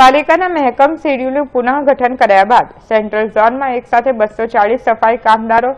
પાલિકાના મહેકમ શેડ્યુલનું પુનઃગઠન કર્યા બાદ સેન્ટ્રલ ઝોનમાં એકસાથે બસો ચાલીસ સફાઈ કામદારો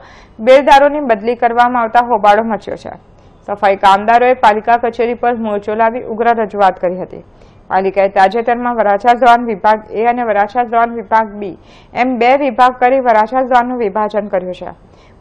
બેલદારોની બદલી કરવામાં આવતા હોબાળો મચ્યો છે. સફાઈ કામદારોએ પાલિકા કચેરી પર મોરચો લાવી ઉગ્ર રજૂઆત કરી હતી. પાલિકાએ તાજેતરમાં વરાછા ઝોન વિભાગ એ અને વરાછા ઝોન વિભાગ બી એમ બે વિભાગ કરી વરાછા ઝોનનું વિભાજન કર્યું છે.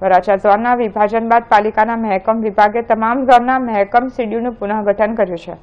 વરાછા ઝોનના વિભાજન બાદ પાલિકાના મહેકમ વિભાગે તમામ ઝોનના મહેકમ શેડ્યુલનું પુનઃગઠન કર્યું છે.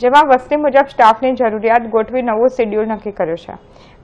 જેમાં વસ્તી મુજબ સ્ટાફની જરૂરિયાત ગોઠવી નવું શેડ્યુલ નક્કી કર્યું છે.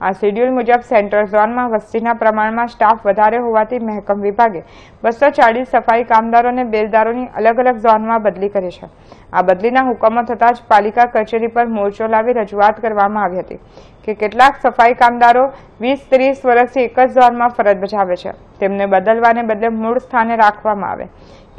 આ શેડ્યુલ મુજબ સેન્ટ્રલ ઝોનમાં વસ્તીના પ્રમાણમાં સ્ટાફ વધારે હોવાથી મહેકમ વિભાગે બસો ચાલીસ સફાઈ કામદારો અને બેલદારોની અલગ અલગ ઝોનમાં બદલી કરી છે. આ બદલીના હુકમો થતાં જ પાલિકા કચેરી પર મોરચો લાવી રજૂઆત કરવામાં આવી હતી કે કેટલાક સફાઈ કામદારો વીસ, ત્રીસ વર્ષથી એક જ ઝોનમાં ફરજ બજાવે છે. તેમને બદલવાને બદલે મૂળ સ્થાને રાખવામાં આવે.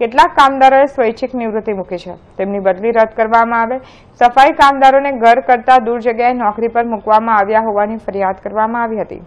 કેટલાક કામદારોએ સ્વૈચ્છિક નિવૃત્તિ મૂકી છે. તેમની બદલી રદ કરવામાં આવે. સફાઈ કામદારોને ઘર કરતા દૂર જગ્યાએ નોકરી પર મૂકવામાં આવ્યા હોવાની ફરિયાદ કરવામાં આવી હતી.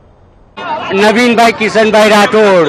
નવીનભાઈ કિશનભાઈ રાઠોડ.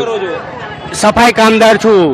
સફાઈ કામદાર છું.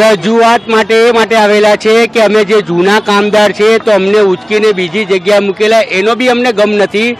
રજૂઆત માટે એ માટે આવેલા છે કે અમે જે જૂના કામદાર છે તો અમને ઉચકીને બીજી જગ્યાએ મૂકેલા એનો બી અમને ગમ નથી.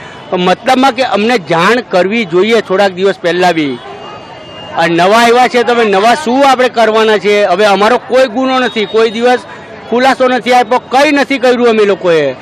મતલબમાં કે અમને જાણ કરવી જોઈએ થોડાક દિવસ પહેલા બી. નવા આવ્યા છે તો હવે નવા શું આપણે કરવાના છે? હવે અમારો કોઈ ગુનો નથી, કોઈ દિવસ ખુલાસો નથી આપ્યો, કંઈ નથી કર્યું અમે લોકોએ.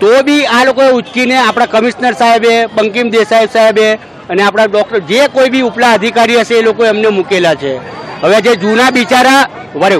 તો બી આ લોકોએ ઉચકીને આપણા કમિશનર સાહેબે, બંકિમ દેસાઈ સાહેબે અને આપણા ડૉક્ટર, જે કોઈ બી ઉપલા અધિકારી હશે એ લોકો એમને મૂકેલા છે. હવે જે જૂના બિચારા વરે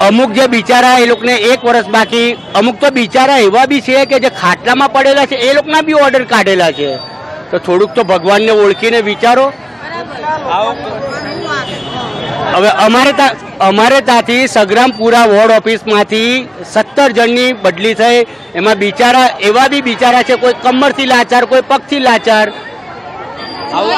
અમુક જે બિચારા એ લોકોને એક વર્ષ બાકી, અમુક તો બિચારા એવા બી છે કે જે ખાટલામાં પડેલા છે, એ લોકોના બી ઓર્ડર કાઢેલા છે. તો થોડુંક તો ભગવાનને ઓળખીને વિચારો. હવે અમારે ત્યાં અમારે ત્યાંથી સગ્રામપુરા વોર્ડ ઓફિસમાંથી સત્તર જણની બદલી થઈ. એમાં બિચારા એવા બી બિચારા છે કોઈ કમરથી લાચાર કોઈ પગથી લાચાર.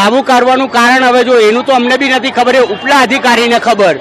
આવું કરવાનું કારણ? હવે જો એનું તો અમને બી નથી ખબર એ ઉપલા અધિકારીને ખબર.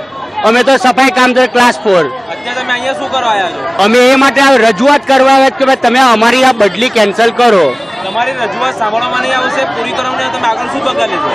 અમે તો સફાઈ કામ છે ક્લાસ ફોર અત્યારે તમે અહીંયા શું કરવા આવ્યા છો? અમે એ માટે આ રજૂઆત કરવા આવ્યા કે ભાઈ તમે અમારી આ બદલી કેન્સલ કરો. તમારી રજૂઆત સાંભળવામાં નહીં આવશે, પૂરી કરવામાં તમે આગળ શું પગલાં લેશો?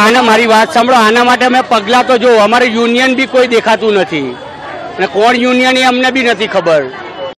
આના મારી વાત સાંભળો, આના માટે અમે પગલાં તો જો અમારે યુનિયન બી કોઈ દેખાતું નથી. અને કોણ યુનિયન એ અમને બી નથી ખબર.